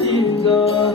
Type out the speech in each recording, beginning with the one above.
you go.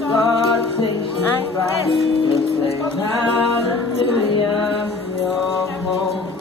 God takes you back. Just say hallelujah, you're home.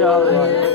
Hãy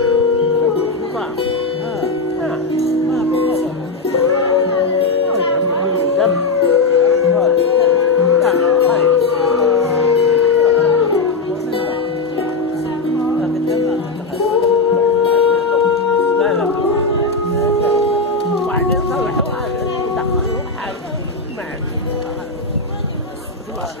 なぜ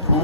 か。